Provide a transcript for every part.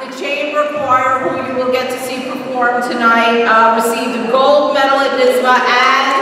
The Chamber Choir, who you will get to see perform tonight, uh, received a gold medal at NYSSMA and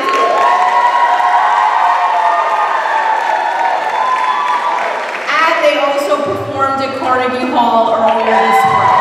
and they also performed at Carnegie Hall earlier this spring.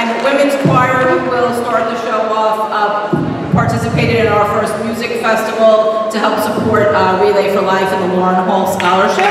And Women's Choir, who will start the show off, uh, participated in our first music festival to help support uh, Relay for Life and the Lauren Hall Scholarship.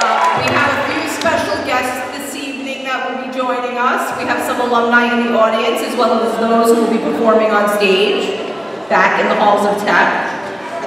Uh, We have a few special guests this evening that will be joining us. We have some alumni in the audience, as well as those who will be performing on stage back in the halls of tech.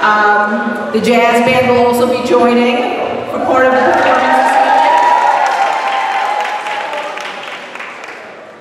Um, the jazz band will also be joining for part of the performance.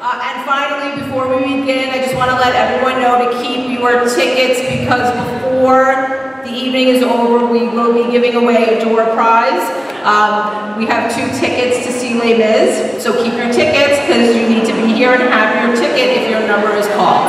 Uh, and finally, before we begin, I just want to let everyone know to keep your tickets because before the evening is over, we will be giving away a door prize. Um, we have two tickets to Les Mis, so keep your tickets because you need to be here and have your ticket if your number is called.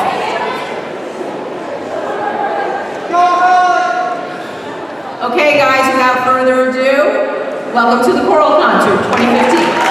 Okay, guys, without further ado, welcome to the Choral Concert 2015.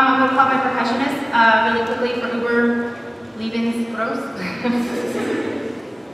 Um, I'm gonna call my percussionist uh, really quickly for Uber Lebensgross.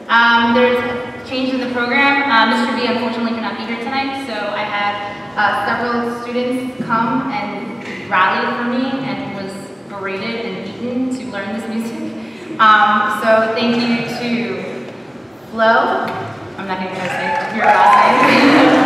um, there's a change in the program. Uh, Mr. B unfortunately cannot be here tonight, so I had uh, several students come and rally for me and was berated and beaten to learn this music. Um, so thank you to Flo. I'm not even gonna say your name.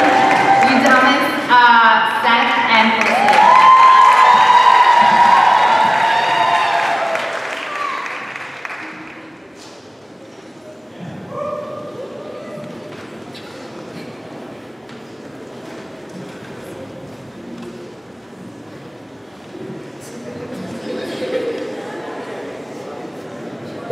Udamas, uh, Seth, and Felicity.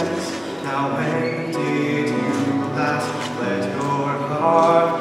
Now when did you last let your heart